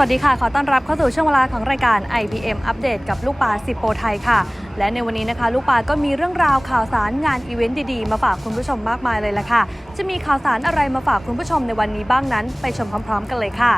วัสดีค่ะ ขอต้อนรับเข้าสู่ช่วงเวลาของรายการ IBM อัปเดตกับลูกปลาสิบโปรไทยค่ะ และในวันนี้นะคะ ลูกปลาก็มีเรื่องราวข่าวสารงานอีเวนต์ดีๆ มาฝากคุณผู้ชมมากมายเลยละค่ะ จะมีข่าวสารอะไรมาฝากคุณผู้ชมในวันนี้บ้างนั้น ไปชมพร้อม ๆ กันเลยค่ะ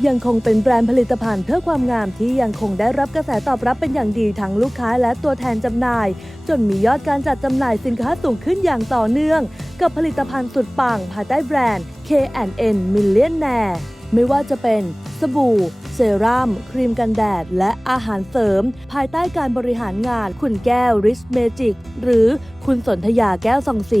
ยังคงเป็นแบรนด์ผลิตภัณฑ์เพื่อความงามที่ยังคงได้รับกระแสตอบรับเป็นอย่างดีทั้งลูกค้าและตัวแทนจำหน่าย จนมียอดการจัดจำหน่ายสินค้าสูงขึ้นอย่างต่อเนื่อง กับผลิตภัณฑ์สุดปังภายใต้แบรนด์ K&N Millionaire ไม่ว่าจะเป็นสบู่ เซรั่ม ครีมกันแดด และอาหารเสริม ภายใต้การบริหารงานคุณแก้ว Rich Magic หรือคุณสนธยาแก้วส่องสี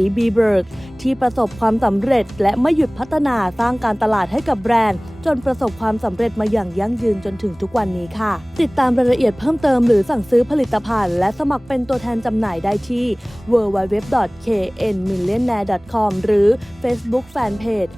บีเบิร์กที่ประสบความสำเร็จ และไม่หยุดพัฒนาสร้างการตลาดให้กับแบรนด์ จนประสบความสำเร็จมาอย่างยั่งยืนจนถึงทุกวันนี้ค่ะ ติดตามรายละเอียดเพิ่มเติมหรือสั่งซื้อผลิตภัณฑ์ และสมัครเป็นตัวแทนจำหน่ายได้ที่ www.knmillionaire.com หรือ Facebook Fanpage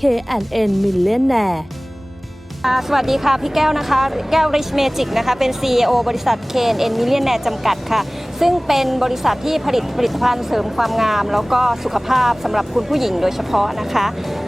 K&N Millionaire สวัสดีค่ะ พี่แก้วนะคะ แก้ว Rich Magic นะคะ เป็น CEO บริษัท KNN Millionaire จำกัดค่ะ ซึ่งเป็นบริษัทที่ผลิตผลิตภัณฑ์เสริมความงาม แล้วก็สุขภาพสำหรับคุณผู้หญิงโดยเฉพาะนะคะ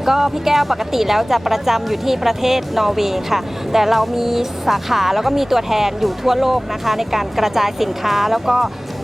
ก็พี่แก้วปกติแล้วจะประจำอยู่ที่ประเทศนอร์เวย์ค่ะ แต่เรามีสาขาแล้วก็มีตัวแทนอยู่ทั่วโลกนะคะ ในการกระจายสินค้าแล้วก็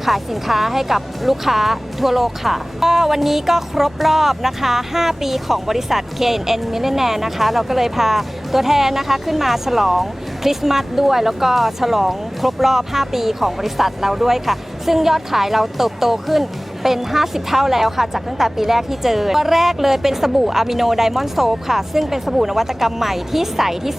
ขายสินค้าให้กับลูกค้าทั่วโลกค่ะ ก็วันนี้ก็ครบรอบนะคะ 5 ปีของบริษัท KNN Millionaire นะคะ เราก็เลยพาตัวแทนนะคะขึ้นมาฉลองคริสต์มาสด้วย แล้วก็ฉลองครบรอบ 5 ปีของบริษัทเราด้วยค่ะ ซึ่งยอดขายเราเติบโตขึ้น เป็น 50 เท่าแล้วค่ะ จากตั้งแต่ปีแรกที่เจอตัวแรกเลยเป็นสบู่อะมิโนไดมอนด์โซฟค่ะ ซึ่งเป็นสบู่นวัตกรรมใหม่ที่ใสที่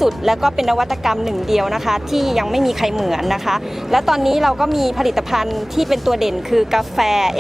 สุด แล้วก็เป็นนวัตกรรมหนึ่งเดียวนะคะ ที่ยังไม่มีใครเหมือนนะคะ และตอนนี้เราก็มีผลิตภัณฑ์ที่เป็นตัวเด่นคือกาแฟ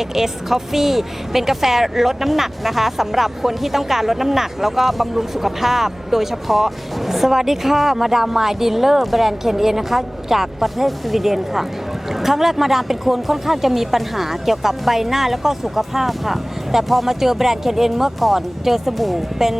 XS Coffee เป็นกาแฟลดน้ำหนักนะคะสำหรับคนที่ต้องการลดน้ำหนัก แล้วก็บำรุงสุขภาพโดยเฉพาะ สวัสดีค่ะ มาดามมายดินเลอร์แบรนด์เคนเอนนะคะ จากประเทศสวีเดนค่ะ ครั้งแรกมาดามเป็นคนค่อนข้างจะมีปัญหาเกี่ยวกับใบหน้าแล้แล้วก็สุขภาพค่ะ แต่พอมาเจอแบรนด์เคนเอ็นเมื่อก่อน เจอสบู่เป็น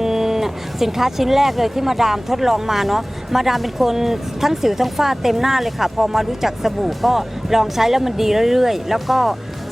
สินค้าชิ้นแรกเลยที่มาดามทดลองมาเนาะมาดามเป็นคนทั้งสิวทั้งฝ้าเต็มหน้าเลยค่ะ พอมารู้จักสบู่ก็ลองใช้แล้วมันดีเรื่อยๆ แล้วก็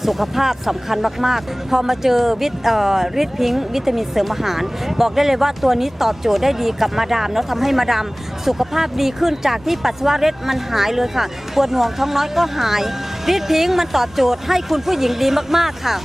สุขภาพสำคัญมากๆ พอมาเจอวิตริดพิงค์วิตามินเสริมอาหาร บอกได้เลยว่าตัวนี้ตอบโจทย์ได้ดีกับมาดามแล้วทำให้มาดามสุขภาพดีขึ้นจากที่ปัสสาวะเร็ดมันหายเลยค่ะ ปวดหน่วงท้องน้อยก็หายริดพิงค์มันตอบโจทย์ให้คุณผู้หญิงดีมากๆค่ะ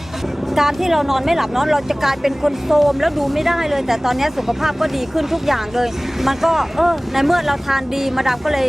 การที่เรานอนไม่หลับเนอนเราจะกลายเป็นคนโทรมแล้วดูไม่ได้เลย แต่ตอนนี้สุขภาพก็ดีขึ้นทุกอย่างเลย มันก็เออในเมื่อเราทานดีมาดามก็เลย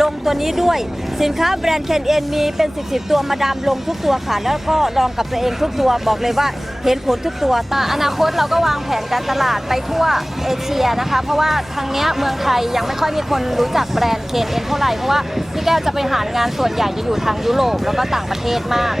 ลงตัวนี้ด้วย สินค้าแบรนด์เคนเอ็นมีเป็นสิบสิบตัวมาดามลงทุกตัวค่ะ แล้วก็ลองกับตัวเองทุกตัวบอกเลยว่าเห็นผลทุกตัวอ่าอนาคตเราก็วางแผนการตลาดไปทั่วเอเชียนะคะ เพราะว่าทางเนี้ยเมืองไทยยังไม่ค่อยมีคนรู้จักแบรนด์เคนเอ็นเท่าไหร่เพราะว่าพี่แก้วจะไปหางานส่วนใหญ่จะอยู่ทางยุโรปแล้วก็ต่างประเทศมาก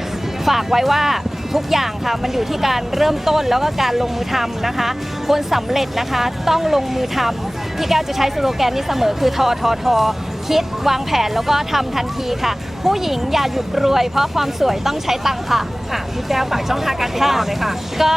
ฝากไว้ว่าทุกอย่างค่ะมันอยู่ที่การเริ่มต้นแล้วก็การลงมือทำนะคะ คนสำเร็จนะคะต้องลงมือทำพี่แก้วจะใช้สโลแกนนี้เสมอคือทอทอทอ คิดวางแผนแล้วก็ทำทันทีค่ะ ผู้หญิงอย่าหยุดรวย เพราะความสวยต้องใช้ตังค่ะ ค่ะพี่แก้วฝากช่องทางการติดต่อเลยค่ะ ก็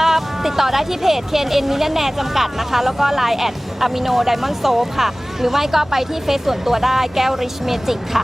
ติดต่อได้ที่เพจ KNN Millionaire จำกัดนะคะ แล้วก็ Line แอด Amino Diamond Soap ค่ะ หรือไม่ก็ไปที่เฟซส่วนตัวได้แก้ว Rich Magic ค่ะ